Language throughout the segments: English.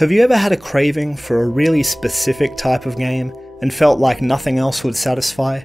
Have you ever had a craving for a really specific type of game and felt like nothing else would satisfy?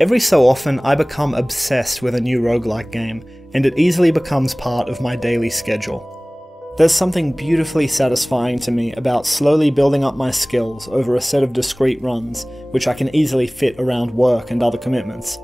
Every so often, I become obsessed with a new roguelike game, and it easily becomes part of my daily schedule. There's something beautifully satisfying to me about slowly building up my skills over a set of discrete runs, which I can easily fit around work and other commitments.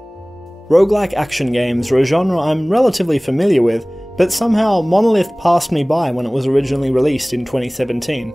Roguelike action games are a genre I'm relatively familiar with, but somehow Monolith passed me by when it was originally released in 2017.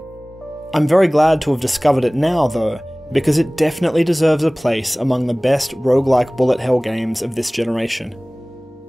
I'm very glad to have discovered it now though, because it definitely deserves a place among the best roguelike bullet hell games of this generation.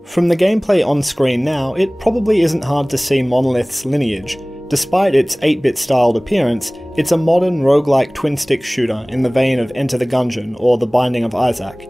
From the gameplay on screen now, it probably isn't hard to see Monolith's lineage. Despite its 8-bit styled appearance, it's a modern roguelike twin-stick shooter in the vein of Enter the Gungeon or The Binding of Isaac.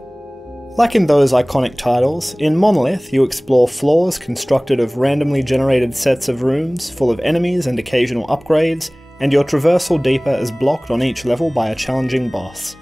Like in those iconic titles, in Monolith you explore floors constructed of randomly generated sets of rooms full of enemies and occasional upgrades, and your traversal deeper is blocked on each level by a challenging boss.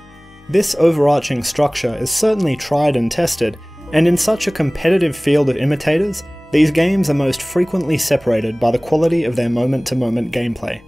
This overarching structure is certainly tried and tested, and in such a competitive field of imitators, these games are most frequently separated by the quality of their moment-to-moment gameplay.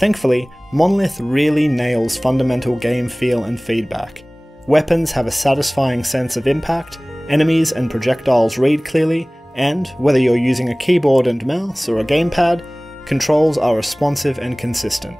Thankfully, Monolith really nails fundamental game feel and feedback, Weapons have a satisfying sense of impact, enemies and projectiles read clearly, and, whether you're using a keyboard and mouse or a gamepad, controls are responsive and consistent.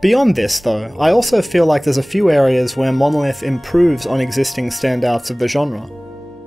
Beyond this though, I also feel like there's a few areas where Monolith improves on existing standouts of the genre.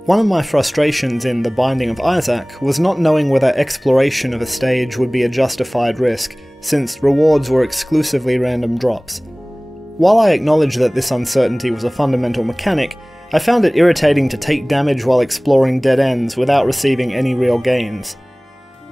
One of my frustrations in The Binding of Isaac was not knowing whether exploration of a stage would be a justified risk, since rewards were exclusively random drops, while I acknowledge that this uncertainty was a fundamental mechanic, I found it irritating to take damage while exploring dead ends without receiving any real gains.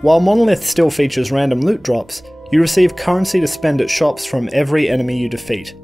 While Monolith still features random loot drops, you receive currency to spend at shops from every enemy you defeat.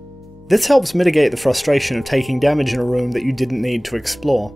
This helps mitigate the frustration of taking damage in a room that you didn't need to explore.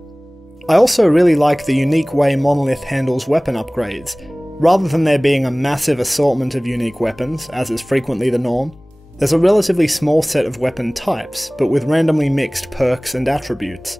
I also really like the unique way Monolith handles weapon upgrades. Rather than there being a massive assortment of unique weapons, as is frequently the norm, there's a relatively small set of weapon types, but with randomly mixed perks and attributes.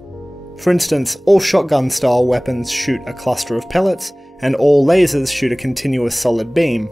For instance, all shotgun style weapons shoot a cluster of pellets, and all lasers shoot a continuous solid beam.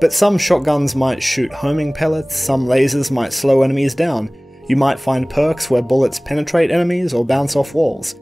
But some shotguns might shoot homing pellets, some lasers might slow enemies down, you might find perks where bullets penetrate enemies or bounce off walls.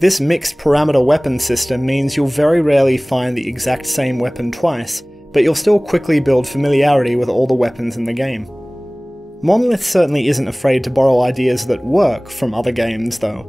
This mixed parameter weapon system means you'll very rarely find the exact same weapon twice, but you'll still quickly build familiarity with all the weapons in the game. Monolith certainly isn't afraid to borrow ideas that work from other games, though.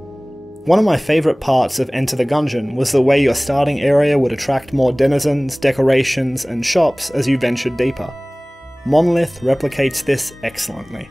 One of my favourite parts of Enter the Gungeon was the way your starting area would attract more denizens, decorations, and shops as you ventured deeper. Monolith replicates this excellently.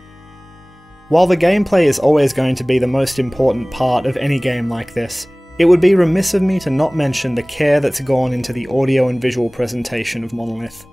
While the gameplay is always going to be the most important part of any game like this, it would be remiss of me to not mention the care that's gone into the audio and visual presentation of Monolith.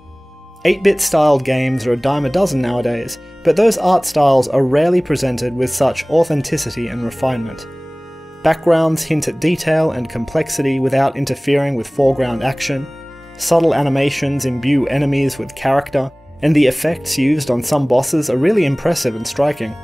8-bit styled games are a dime a dozen nowadays, but those art styles are rarely presented with such authenticity and refinement. Backgrounds hint at detail and complexity without interfering with foreground action, subtle animations imbue enemies with character, and the effects used on some bosses are really impressive and striking.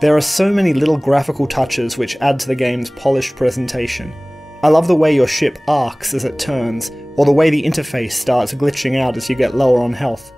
There are so many little graphical touches which add to the game's polished presentation. I love the way your ship arcs as it turns, or the way the interface starts glitching out as you get lower on health.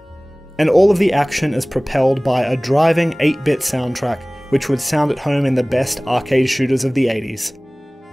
And all of the action is propelled by a driving 8-bit soundtrack which would sound at home in the best arcade shooters of the 80s.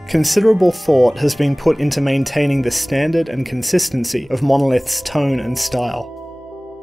Considerable thought has been put into maintaining the standard and consistency of Monolith's tone and style.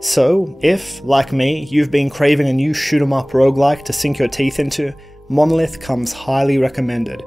So, if, like me, you've been craving a new shoot 'em up roguelike to sink your teeth into, Monolith comes highly recommended.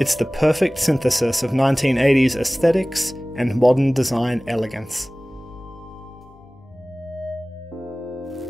It's the perfect synthesis of 1980s aesthetics and modern design elegance.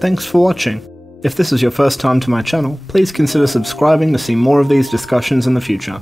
Thanks for watching. If this is your first time to my channel, please consider subscribing to see more of these discussions in the future.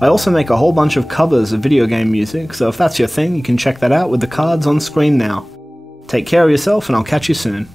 I also make a whole bunch of covers of video game music, so if that's your thing, you can check that out with the cards on screen now. Take care of yourself and I'll catch you soon.